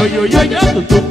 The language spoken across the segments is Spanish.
oi, oi, oi, oi, oi,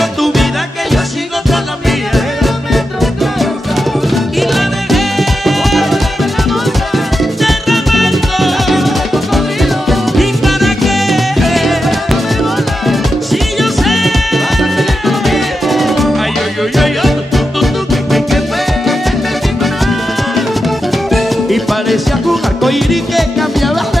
oír y que cambiabas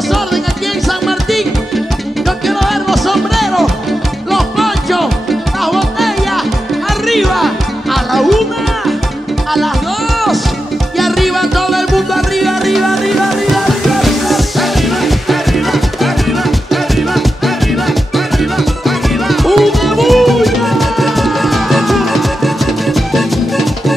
desorden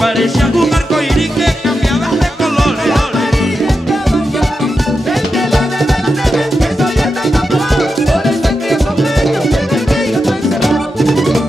Parecía un arco iris que cambiabas de colores.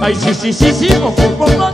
Ay, sí, sí, sí, sí, ojo, ojo,